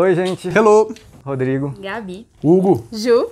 Oi, gente. Hello, Rodrigo. Gabi. Hugo. Ju.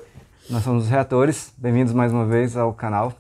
Nós somos os reatores. Bem-vindos mais uma vez ao canal.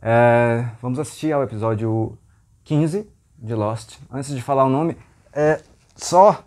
É, vamos assistir ao episódio 15 de Lost. Antes de falar o nome, é só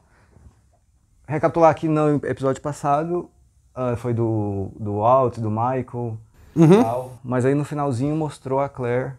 recapitular aqui no episódio passado, ah, foi do, do Walt, do Michael, Uhum. tal, mas aí no finalzinho mostrou a Claire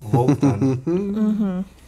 voltando.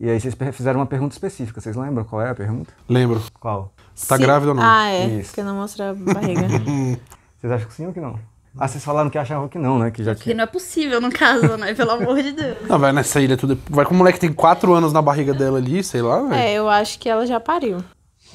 E aí vocês fizeram uma pergunta específica. Vocês lembram qual é a pergunta? Lembro. Qual? Tá Sim. grávida ou não? Ah, é. Isso. Porque não mostra a barriga. Vocês acham que sim ou que não? Ah, vocês falaram que achavam que não, né? Que já Que tinha. não é possível no caso, né? Pelo amor de Deus. Não, vai nessa ilha tudo. Vai com o moleque que tem 4 anos na barriga dela ali, sei lá, velho. é, eu acho que ela já pariu.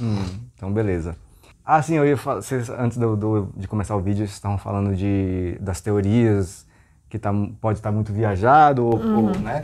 Hum, então, beleza. Ah, sim, eu ia falar. Vocês, antes do, do- de começar o vídeo, vocês estavam falando de, das teorias que tá, pode estar muito viajado, ou, ou, né?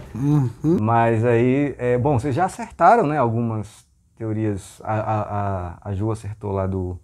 Mas aí, é, bom, vocês já acertaram, né? Algumas teorias. A, a, a, a Ju acertou lá do.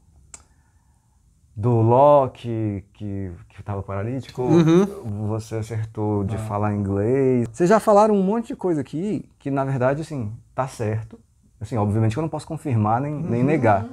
Do Loki, que, que tava paralítico. Você acertou de falar inglês. Vocês já falaram um monte de coisa aqui que, na verdade, assim, tá certo. Assim, obviamente que eu não posso confirmar nem, nem negar.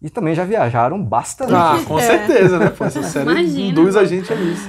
E também já viajaram bastante. Ah, com certeza, né? Pô, essa série Imagina. induz a gente a isso.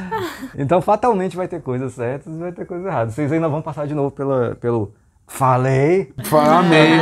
Então, fatalmente vai ter coisas certas e vai ter coisas erradas. Vocês ainda vão passar de novo pela, pelo falei. Amém.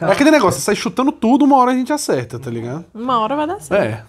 É aquele negócio, você sai chutando tudo, uma hora a gente acerta, tá ligado? Uma hora vai dar certo. É.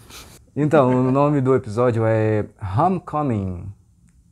Então, o nome do episódio é Homecoming.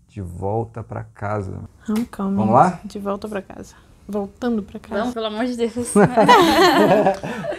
De volta pra casa. Homecoming. Vamos lá? De volta pra casa. Voltando pra casa. Não, pelo amor de Deus.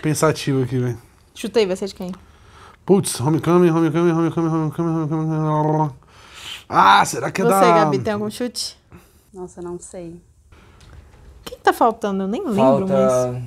Pensativo aqui, velho. Chutei, vai ser de quem? Putz, homecoming, homecoming, homecoming, homecoming, homecoming. Ah, será que é Você, da... Gabi, tem algum chute? Nossa, não sei. Quem tá faltando? Eu nem lembro, mas... Falta.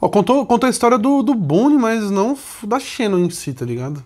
Ó, contou, contou a história do, do Boone, mas não da Shannon em si, tá ligado?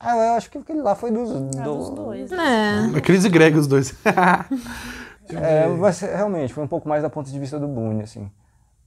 Ah, eu acho que aquele lá foi dos. É do- dos dois. É. Aqueles e Greg, os dois. É, ser- realmente, foi um pouco mais da ponto de vista do Boone, assim.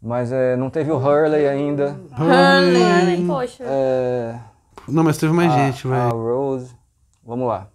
Mas é, não teve o Hurley ainda. Hurley. Poxa. É, não, mas teve mais a, gente, a velho. Rose. Vamos lá.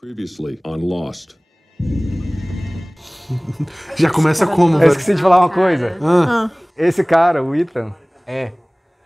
Previously on Lost. Já começa como, Eu esqueci de falar uma coisa. Ah, Esse cara, o Ethan, é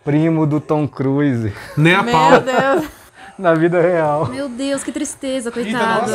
primo do Tom Cruise nem a Meu pau. Deus. na vida real. Meu Deus, que tristeza, coitado.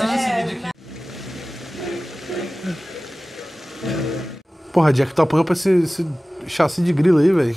Porra, Jack, tu apanhou pra esse, esse chassi de grilo aí, velho.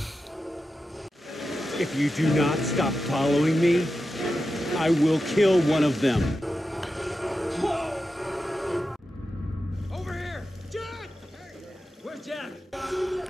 If you do not stop following me, I will kill one of them.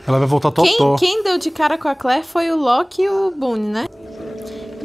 Ela vai voltar Quem, totó. quem deu de cara com a Claire foi o Loki e o Boone, né?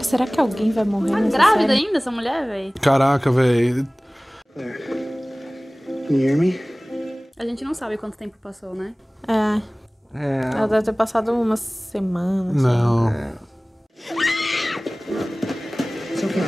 Será que alguém vai morrer Tá grávida série? ainda essa mulher, velho? Caraca, velho. A gente não sabe quanto tempo passou, né? É. É, Ela deve ter passado uma semana. assim. Não. It's okay.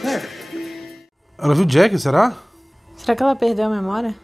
Claire. Ela viu o Jack, será? Será que ela perdeu a memória?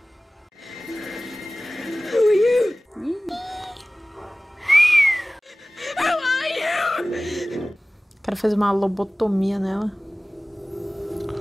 O cara fez uma lobotomia nela.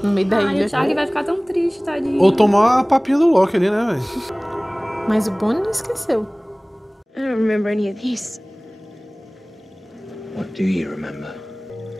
No meio da Ai, ilha. o Charlie vai ficar tão triste, tadinho. Ou tomar a papinha do Loki ali, né, velho? Mas o Boone não esqueceu. I don't remember any of these. What do you remember?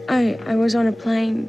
I I was on a plane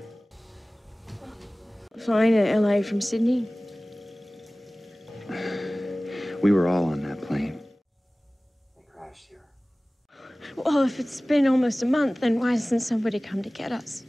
flying to LA from Sydney. We were all on that plane. They crashed here. Well, if it's been almost a month, then why hasn't somebody come to get us?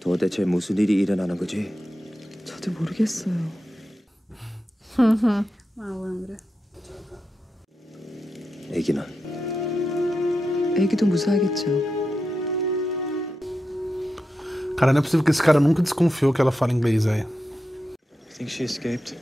도대체 무슨 일이 일어나는 거지? 저도 모르겠어요. Malandra. 애기는 애기도 무사하겠죠. Cara, não é possível que esse cara nunca desconfiou que ela fala inglês, velho. Think she escaped?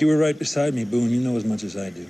You were right beside me, Boone. You know as much as I do.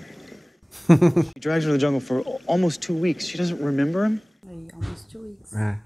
He dragged her to the jungle for al- almost two weeks. She doesn't remember him? Aí, almost two weeks. É.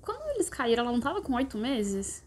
Quando eles caíram, ela não tava com oito meses?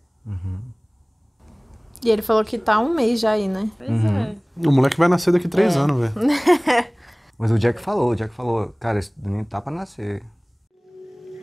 E ele falou que tá um mês já aí, né? Pois é. O moleque vai nascer daqui três É. anos, velho. Mas o Jack falou, o Jack falou, cara, esse nem tá pra nascer.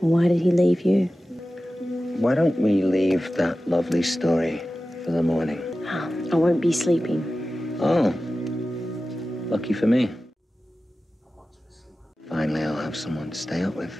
Why did he leave you? Why don't we leave that lovely story for the morning? I won't be sleeping. Oh. Lucky for me. Finally, I'll have someone to stay up with.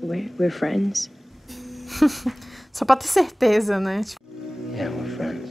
We're, we're friends. Só pra ter certeza, né? Tipo, Yeah, we're friends.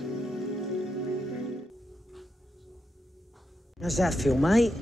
How's that feel, mate?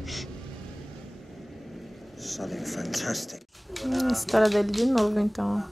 Something fantastic. hum, a história dele de novo, então.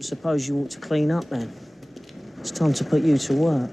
Suppose you ought to clean up then. It's time to put you to work.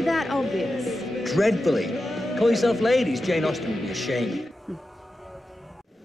Are that obvious? Dreadfully. Call yourself ladies. Jane Austen would be ashamed.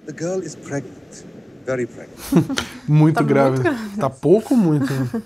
The girl is pregnant. Very pregnant. Muito Tá muito grave. grávida. Tá pouco ou muito?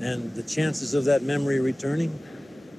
And the chances of that memory returning?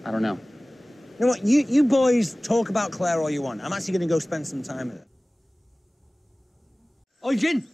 I don't know. You know what? You, you boys talk about Claire all you want. I'm actually going to go spend some time with her. Oh, Jin!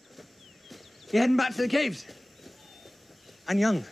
You heading back to the caves? And young.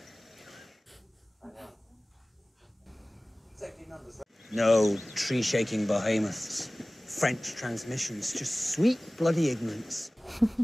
No tree shaking behemoths. French transmissions. Just sweet bloody ignorance.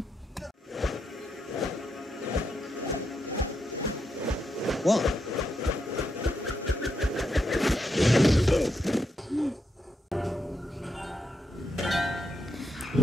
what?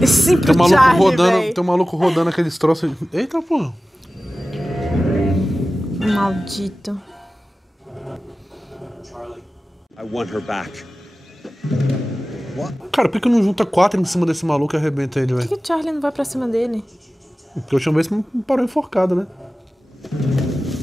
Sempre Tem um maluco Charlie, rodando, véi. tem um maluco rodando aqueles troços. Eita, pô. Maldito. I want her back. Cara, por que não junta quatro em cima desse maluco e arrebenta ele, Por velho? que que o Charlie não vai pra cima dele? Porque a última vez me parou enforcado, né?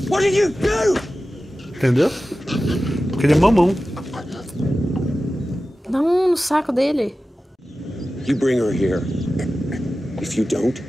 What did you do? Entendeu? Porque ele é mamão. Dá um no saco dele. You bring her here. If you don't,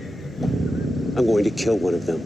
I'm going to kill one of them.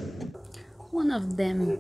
One of them.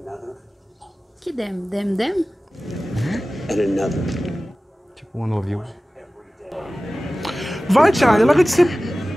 Que them? Them, them? And another. Tipo, um novinho. Vai, Charlie, larga de ser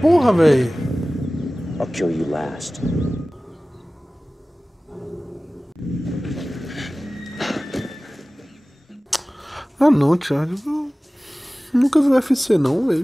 porra, velho. I'll kill you last. Ah não, Charlie. Eu Nunca vi UFC não, velho.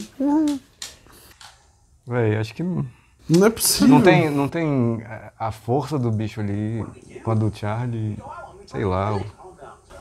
Véi, acho que não. Não é possível. Não tem, não tem é, a força do bicho ali com a do Charlie. Sei lá. o-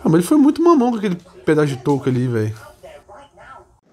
Ah, mas ele foi muito mamão com aquele pedaço de touca ali, velho.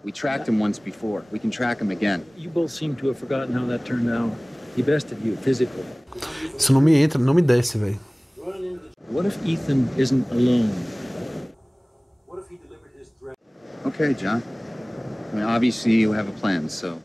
We tracked him once before. We can track him again. You both seem to have forgotten how that turned out. He bested you physically. Isso não me entra, não me desce, velho. What if Ethan isn't alone? Okay, John. I mean, obviously you have a plan, so.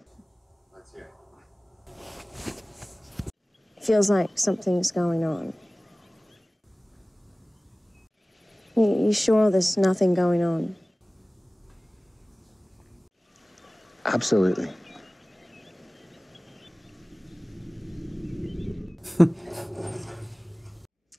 Feels like something's going on. You, you sure there's nothing going on? Absolutely.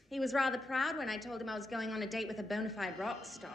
He was rather proud when I told him I was going on a date with a bona fide rock star.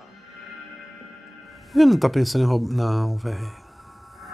Ele não tá pensando em roubar. Não, velho.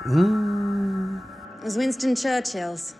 Hum. It was Winston Churchill's.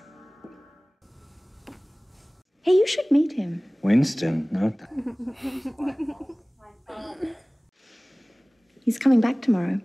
Hey, you should meet him. Winston, no. He's coming back tomorrow.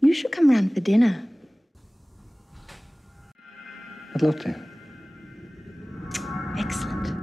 You should come round for dinner. I'd love to. Excellent.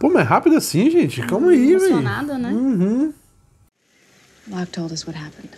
Pô, mas é rápido assim, gente? Calma aí, velho. Emocionada, né? Uhum. Locke told us what happened.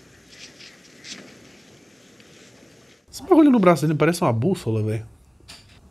Esse bagulho no braço dele parece uma bússola, velho.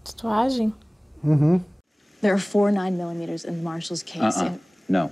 Tatuagem? Uhum. There are four 9mm in the Marshall's case. Uh-uh. and- No.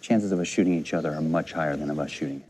Chances of us shooting each other are much higher than of us shooting.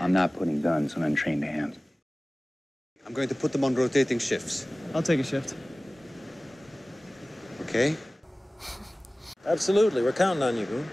I'm not putting guns on untrained hands. I'm going to put them on rotating shifts. I'll take a shift. Okay? Absolutely. We're counting on you, Boone.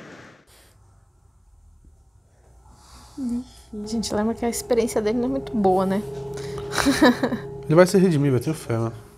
Gente, lembra que a experiência dele não é muito boa, né? Ele vai se redimir, vai ter fé, mano.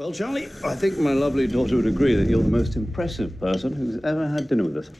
Well, Charlie, I think my lovely daughter would agree that you're the most impressive person who's ever had dinner with us.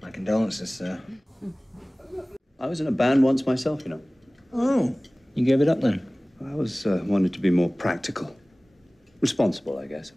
My condolences, sir. I was in a band once myself, you know. Oh, you gave it up then? I was uh, wanted to be more practical, responsible, I guess.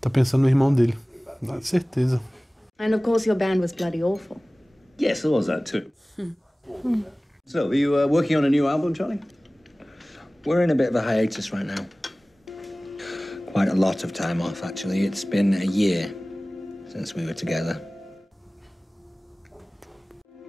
Tá pensando no irmão dele. Dá certeza. And of course, your band was bloody awful. Yes, it was that too. So, are you uh, working on a new album, Charlie? We're in a bit of a hiatus right now. Quite a lot of time off, actually. It's been a year since we were together.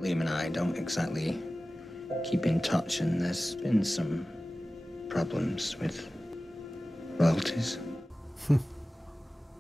Liam and I don't exactly keep in touch, and there's been some problems with royalties. Hmm.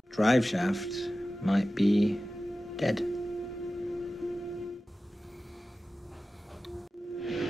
Drive shaft might be dead.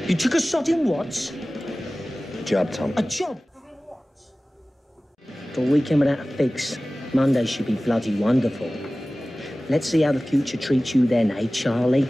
You took a shot in what? Job, Tom. A job? The weekend without a fix. Monday should be bloody wonderful. Let's see how the future treats you then, eh, Charlie?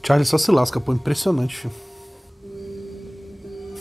Charlie só se lasca, pô, impressionante.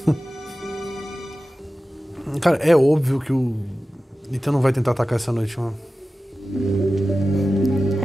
Cara, é óbvio que o Ethan não vai tentar atacar essa noite, mano.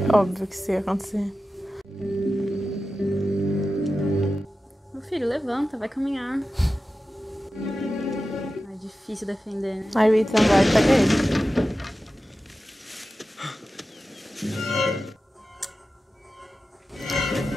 É óbvio que isso ia acontecer. Meu filho, levanta, vai caminhar. É difícil defender, né? Aí o Ethan vai e pega ele.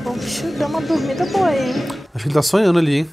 Poxa, deu uma dormida boa, hein? Acho que ele tá sonhando ali, hein?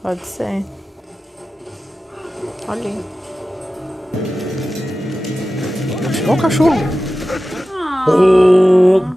Pode ser. Olha aí. Olha o cachorro. Ah. Oh.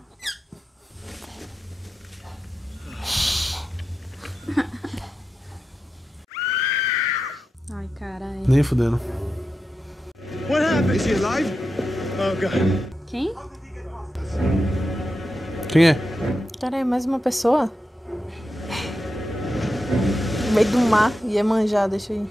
Ai, caralho. Nem fudendo. What happened? Is he alive? Oh, God. Quem? Quem é? Caralho, mais uma pessoa? No meio do mar, ia manjar, deixa aí.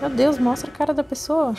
Meu Deus, mostra a cara da pessoa.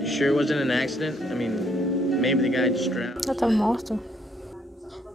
You sure it wasn't an accident? I mean, maybe the guy just drowned. Ela tá morta.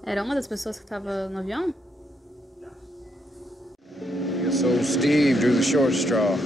Era uma das pessoas que tava no avião? Guess old Steve drew the short straw.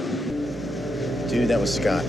Dude, that was Scott.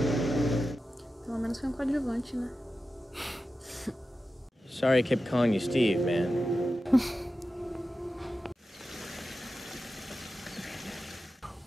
Pelo menos foi um coadjuvante, né? Sorry I kept calling you Steve, man.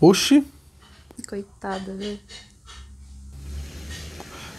Oxi. Coitada, viu?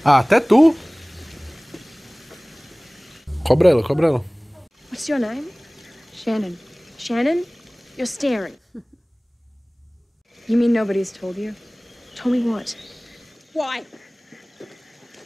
Ah, até tu. Cobra ela, cobra ela. What's your name? Shannon. Shannon? You're staring. You mean nobody's told you? Told me what? Why?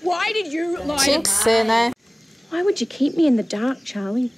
Why did you lie Tinha que ser, né? Why would you keep me in the dark, Charlie?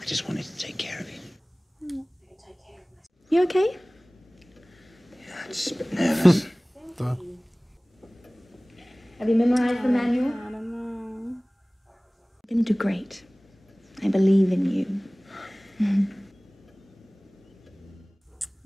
I just wanted to take care of you. You okay? Yeah, just a bit nervous. Tá. Have you memorized the manual? You're gonna do great. I believe in you.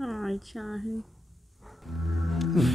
All right, Charlie. I'm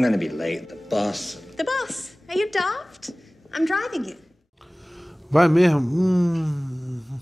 gonna be late. The bus. The boss. Are you daft? I'm driving you. Vai mesmo? Hum.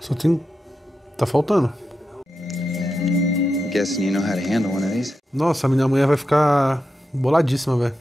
Só tem. Tá faltando. Guessing you know how to handle one of these. Nossa, a minha mulher vai ficar boladíssima, velho.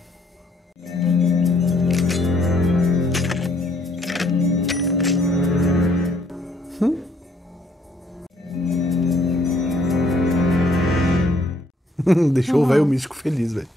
Deixou o velho místico feliz, velho.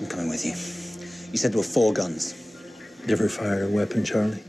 I'm coming with you. You said there were four guns. Never fire a weapon, Charlie.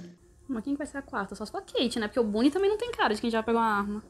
Mas quem que vai ser a quarta? Só se for a Kate, né? Porque o Boone também não tem cara de quem já pegou uma arma.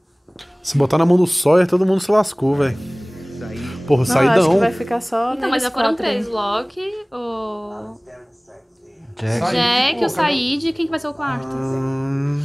Se botar na mão do Sawyer, todo mundo se lascou, velho. Porra, Não, acho que saidão. vai ficar só Então, mas já foram quatro três. O Loki, o... Jack. Jack, o Said. Quem que vai ser o quarto? Hum,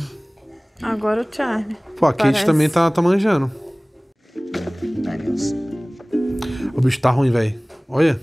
Agora o Charlie. Pô, a Kate Parece. também tá, tá manjando. O bicho tá ruim, velho. Olha.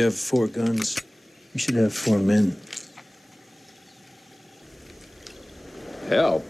We have four guns. We should have four men. Help?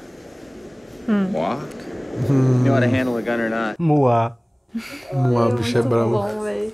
Moi? You know how to handle a gun or not? Moá. Moá, bicho é brabo. bom.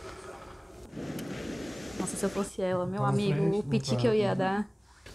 Nossa, se eu fosse ela, meu amigo, o piti que eu ia dar.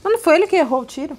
Mas não foi ele que errou o tiro?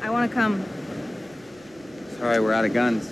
I want to come. Sorry, we're out of guns.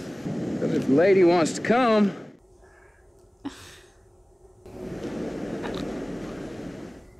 But if the lady wants to come,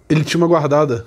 Ele tinha uma guardada.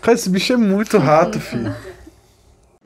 Cara, esse bicho é muito rato, filho.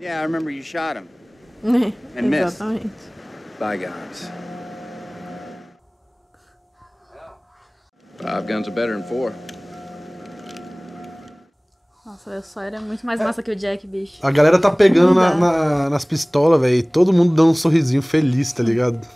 Yeah, I remember you shot him. And missed. Exatamente. Bygones. Five guns are better than four. Nossa, o Sawyer é muito mais massa que o Jack, bicho. A galera tá pegando na- na- nas pistolas, velho. Todo mundo dando um sorrisinho feliz, tá ligado?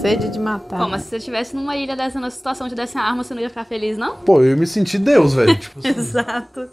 Sede de matar. Pô, mas se você estivesse numa ilha dessa, na situação de desse arma, você não ia ficar feliz, não? Pô, eu me senti Deus, velho. Tipo, Exato.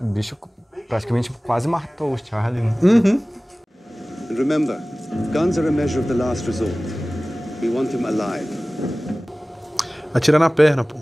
O bicho praticamente quase matou o Charlie. né? Uhum. And remember, guns are a measure of the last resort. We want him alive. Atira na perna, pô.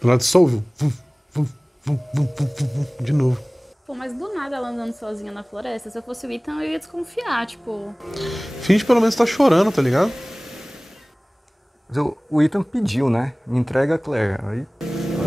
Do lado de De novo. Mas do nada ela andando sozinha na floresta. Se eu fosse o Ethan, eu ia desconfiar, tipo. Finge pelo menos tá chorando, tá ligado? Mas o, o Ethan pediu, né? Me entrega a Claire. Aí,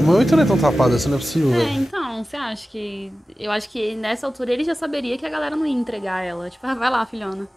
Mas o Ethan não é tão tapado assim, não é possível, É, então, você acha que. Eu acho que nessa altura ele já saberia que a galera não ia entregar ela. Tipo, ah, vai lá, filhona.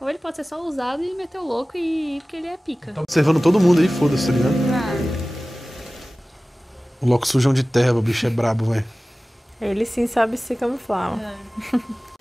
Ou ele pode ser só usado e meter o louco e porque ele é pica. Tá observando todo mundo aí, foda-se, tá ligado? Ah, O louco sujão de terra, o bicho é brabo, velho. Ele sim sabe se camuflar. ó.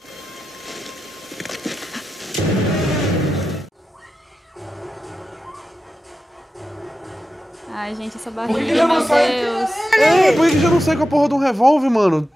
Ai, gente, essa Por que barriga, já não meu sai? Deus. É, por que que já não sai com a porra de um revólver, mano?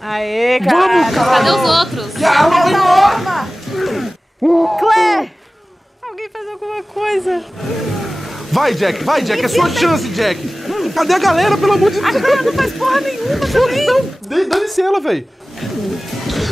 Aê, cara. Vamos, cara. Cadê os outros? Que arma vai embora! Claire! Alguém faz alguma coisa. Vai, Jack, vai, Jack, é sua chance, Jack. Cadê a galera, pelo amor de Deus? A galera não faz porra nenhuma também. Não, dê- dane-se ela, velho.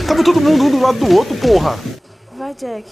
Tava todo mundo um do lado do outro, porra. Vai, Jack.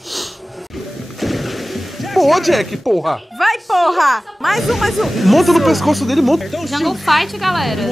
Boa, Jack, porra. Vai, porra! Mais um, mais um. Monta no pescoço dele, monta. Jungle Fight, galera.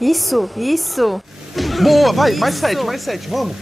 Isso, isso. Boa, vai, mais Isso. sete, mais sete, vamos.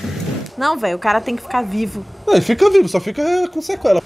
Não, velho, o cara tem que ficar vivo. Não, ele fica vivo, só fica com sequela.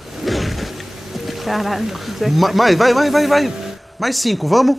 Caralho. Mais, vai, vai, vai, vai. Mais cinco, vamos.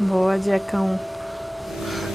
Boa, Jackão.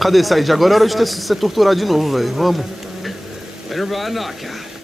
Cadê, Said? Agora é hora de ter- ser torturado de novo, velho. Vamos. Winner by knockout.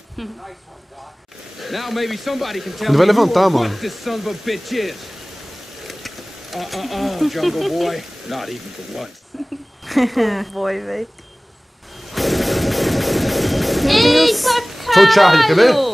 Now maybe somebody can tell Ele vai levantar, mano. Uh uh uh, Jungle Boy. Not even for once. Foi, velho. Eita, Foi o Charlie, quer ver?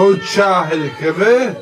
O Charlie, quer ver?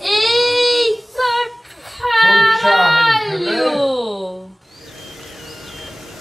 Eita, caralho!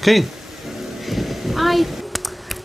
Quem? Ai.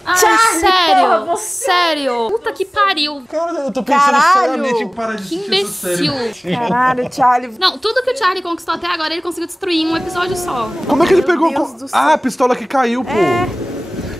Ai, Charlie, sério, porra, você- sério. Puta que pariu. Cara, eu tô pensando Caralho. seriamente em parar de Que imbecil. Caralho, Charlie. Não, tudo que o Charlie conquistou até agora, ele conseguiu destruir em um episódio só. Como é que ele Meu pegou? Ah, a pistola que caiu, pô.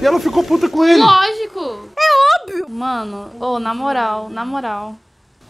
E ela ficou puta com ele. Lógico. É óbvio. Mano, ô, na moral, na moral.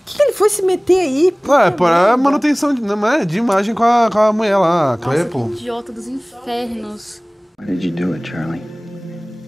O que, que ele foi se meter aí? É, para manutenção de, não é, de imagem com a, com a mulher lá, a Nossa, que idiota dos infernos. Why did you do it, Charlie?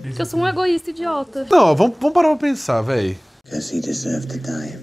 Porque eu sou um egoísta idiota. Não, ó, vamos, vamos parar pra pensar, velho. Because he deserved to die.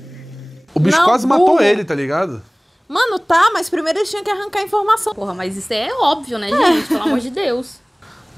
O bicho Não, quase matou burro. ele, tá ligado? Mano, tá, mas primeiro eles tinham que arrancar a informação. Porra, mas isso é óbvio, né, gente? Pelo amor de Deus.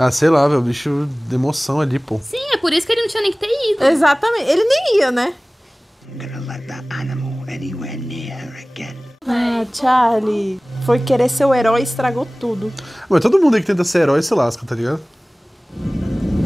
Ah, sei lá, velho, o bicho de emoção ali, pô. Sim, é por isso que ele não tinha nem que ter ido. Exatamente. Ele nem ia, né? I'm gonna let that animal anywhere near her again. Ah, Charlie. Foi querer ser o herói e estragou tudo. Mas todo mundo aí que tenta ser herói se lasca, tá ligado?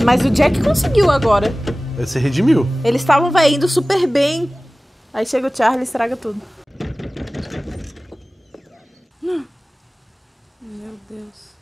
Mas o Jack conseguiu agora. Vai ser redimiu. Eles estavam, indo super bem. Aí chega o Charlie e estraga tudo. Meu Deus.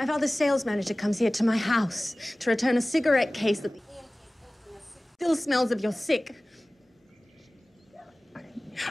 My father's sales manager comes here to my house to return a cigarette case that still smells of your sick.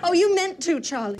Oh, you meant to, Charlie.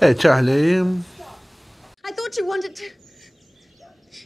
Hey, Charlie. I thought you wanted to.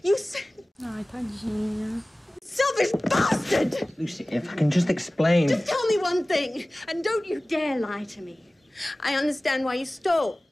You said Ai, tadinha. so selfish bastard! Lucy, if I can just explain. Just tell me one thing, and don't you dare lie to me. I understand why you stole.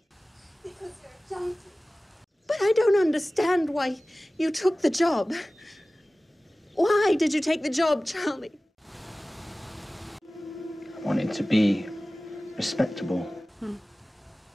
Because you're a junkie. But I don't understand why you took the job. Why did you take the job, Charlie? I wanted to be respectable. Hmm.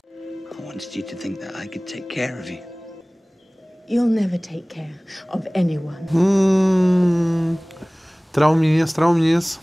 I wanted you to think that I could take care of you. You'll never take care of anyone. Hum. Trauminhas, trauminhas.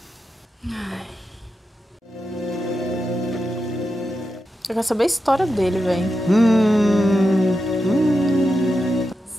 Eu quero saber a história dele, velho. Hum.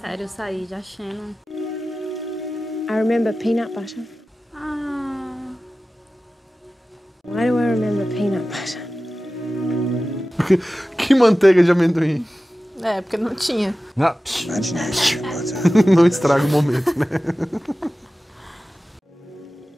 Sério, eu saí de Shannon. I remember peanut butter. Ah. Why do I remember peanut butter? que manteiga de amendoim. É, porque não tinha. Não. Não estraga o momento, né?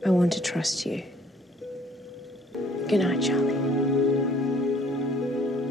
I want to trust you. Good night, Charlie.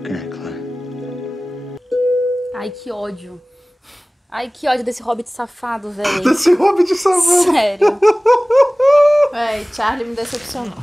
Good night, Claire. Ai, que ódio. Ai, que ódio desse hobbit safado, velho. Desse hobbit safado. Sério. Véi, Charlie me decepcionou.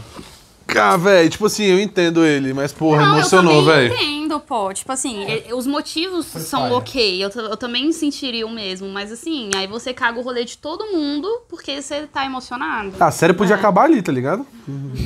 Ah, velho, tipo assim, eu entendo ele, mas porra, Não, emocionou, eu também velho. entendo, pô. Tipo assim, e- os motivos são ok. Eu, ta- eu também sentiria o mesmo. Mas assim, aí você caga o rolê de todo mundo porque você tá emocionado. A série podia É. acabar ali, tá ligado?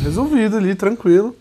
Resolvido ali, tranquilo.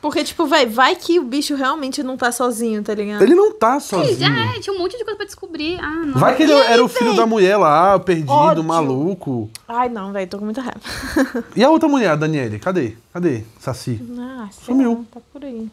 Porque, tipo, véi, vai que o bicho realmente não tá sozinho, tá ligado? Ele não tá Sim, sozinho. já é, tinha um monte de coisa pra descobrir. Ah, não. Vai que ele era o filho da mulher lá, perdido, Ódio. maluco. Ai, não, velho, tô com muita raiva. E a outra mulher, a Daniele? Cadê? Cadê? Saci. Ah, Sumiu. lá, Tá por aí.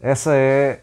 Essa é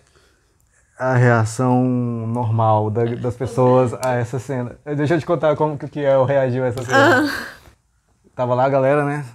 a reação normal da- das pessoas a essa cena. Deixa eu te contar como que o Kiel reagiu a essa cena. Tava lá a galera, né?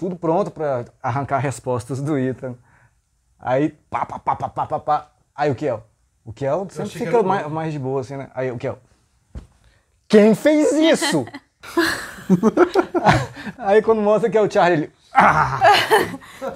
Tudo pronto pra arrancar respostas do Ethan. Aí, pá, pá, pá, pá, pá, pá, pá. Aí o Kiel. O Kiel sempre fica mais, mais de boa, assim, né? Aí o Kiel. Quem fez isso? Aí quando mostra que é o Charlie, ele.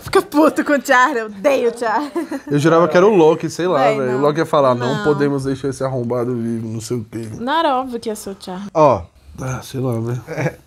Fica puto com o Charlie, eu odeio o Charlie. Eu jurava que era o Loki, sei lá, velho. O. Loki ia falar, não. Não. podemos deixar esse arrombado vivo, não sei o quê. Não era óbvio que ia ser o Charlie. Ó, Ah, sei lá, velho.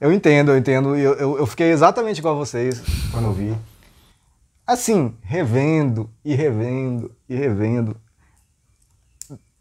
Eu entendo, eu entendo. Eu, eu, eu fiquei exatamente igual a vocês quando eu vi. Assim, revendo e revendo e revendo.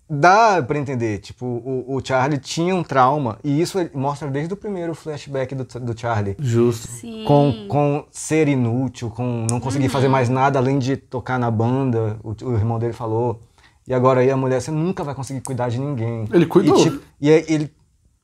Dá pra entender, tipo, o, o Charlie tinha um trauma, e isso mostra desde o primeiro flashback do, do Charlie. Justo. Sim. Com, com ser inútil, com não conseguir fazer mais nada além de tocar na banda, o, o irmão dele falou. E agora aí a mulher, você nunca vai conseguir cuidar de ninguém. Ele cuidou. E, tipo, e aí ele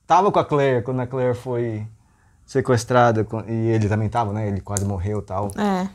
tava com a Claire quando a Claire foi sequestrada, e ele também tava, né? Ele quase morreu e tal. É.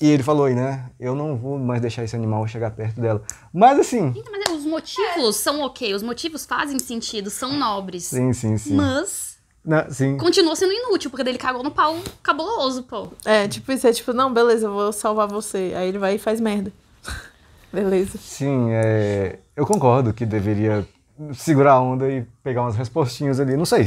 E ele falou aí, né? Eu não vou mais deixar esse animal chegar perto dela. Mas assim. Então, Mas os motivos são ok, os motivos fazem sentido, são nobres. Sim, sim, sim. Mas Não, sim. continua sendo inútil, porque daí ele cagou no pau cabuloso, pô. É, tipo, isso é tipo, não, beleza, eu vou salvar você. Aí ele vai e faz merda. beleza. Sim, é, eu concordo que deveria segurar a onda e pegar umas respostinhas ali. Não sei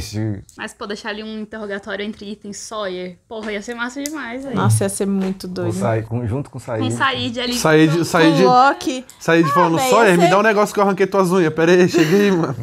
se. Mas, pô, deixar ali um interrogatório entre Ethan e Sawyer, porra, ia ser massa demais, velho. Nossa, ia ser muito Vou doido. sair com- junto com o Said. Com Said ali. Saí de. Saí de. O Loki. Saí de falando, véi, Sawyer, ia me ser- dá um negócio que eu arranquei tuas unhas. Pera aí, cheguei, mano.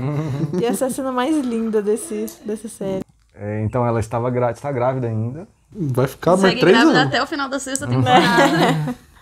Ia ser a cena mais linda desse, dessa série. É, então ela estava grá está grávida ainda. Vai ficar mais três grávida anos. até o final da sexta temporada.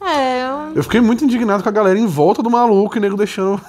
É, eu... Eu fiquei muito indignado com a galera em volta do maluco e nego deixando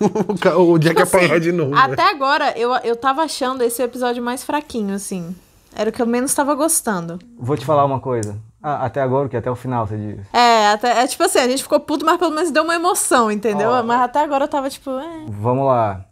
o Jack apanhar de novo. Até velho. agora, eu, eu tava achando esse episódio mais fraquinho, assim. Era o que eu menos tava gostando. Vou te falar uma coisa. Ah, até agora, o que até o final, você diz. É, até, é tipo assim, a gente ficou puto, mas pelo menos deu uma emoção, entendeu? Ó. Mas até agora eu tava tipo, é. Vamos lá.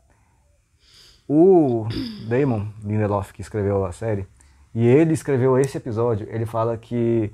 O Damon Lindelof, que escreveu a série, e ele escreveu esse episódio, ele fala que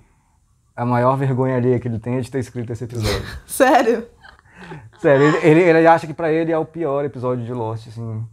a maior vergonha alheia que ele tem é de ter escrito esse episódio. Sério? Sério, ele, ele, ele acha que pra ele é o pior episódio de Lost, assim.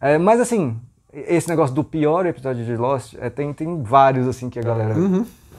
É, mas assim, esse negócio do pior episódio de Lost, é, tem, tem vários, assim, que a galera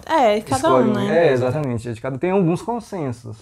É, cada escolhe. um, né? É, exatamente. De cada, tem alguns consensos.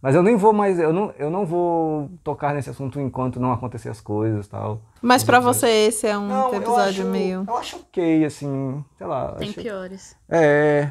Mas eu nem vou mais, eu não, eu não vou tocar nesse assunto enquanto não acontecer as coisas e tal. Mas pra você esse é um Não, eu episódio acho- meio. Eu acho ok, assim, sei lá. Tem acho- piores. É.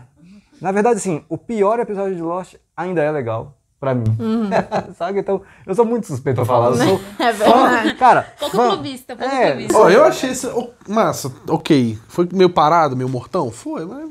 Na verdade, assim, o pior episódio de Lost ainda é legal. Pra mim. Uhum. Sabe? Então, eu sou muito suspeito pra falar. Eu sou É fã, verdade. cara, Pouco fã, clubista, pouco é, clubista. Ó, eu achei esse. oh, massa, ok. Foi meio parado, meio mortão? Foi, mas.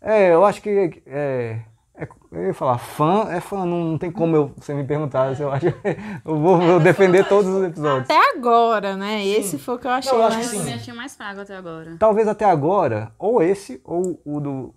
É, eu acho que é, é- eu ia falar, fã é fã, não, não tem como eu, você me perguntar, eu acho eu vou, vou defender todos os episódios. Até agora, né? Esse foi o que eu achei eu acho mais... que Eu achei mais fraco até agora. Talvez até agora, ou esse, ou o do,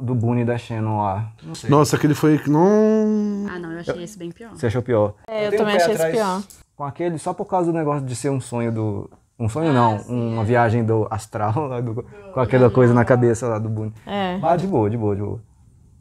do Boone e da Shannon lá. Não sei. Nossa, aquele foi. Não. Ah, não, eu achei esse bem pior. Você achou pior? É, eu um também achei esse pior. Com aquele, só por causa do negócio de ser um sonho do. Um sonho não, uma viagem do astral, lá do- com aquela coisa na cabeça lá do Boone. É. Mas de boa, de boa, de boa.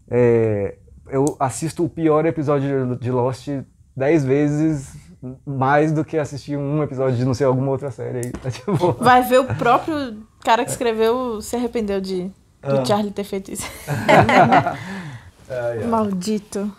É, eu assisto o pior episódio de- de Lost dez vezes mais do que assistir um episódio de não sei alguma outra série aí. Tá, tipo, Vai ver o próprio cara que escreveu se arrependeu de do Ah. Charlie ter feito isso. Ai, ai. Maldito.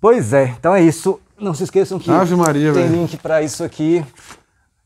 Pois é, então é isso. Não se esqueçam que Ave Maria, tem velho. link pra isso aqui.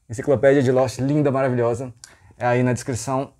Enciclopédia de Lost, linda, maravilhosa. É aí na descrição.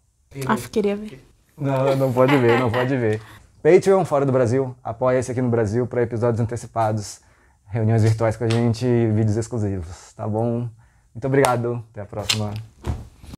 Aff, queria ver. Não, não pode ver, não pode ver. Patreon, fora do Brasil. Apoia esse aqui no Brasil para episódios antecipados, reuniões virtuais com a gente e vídeos exclusivos, tá bom? Muito obrigado. Até a próxima.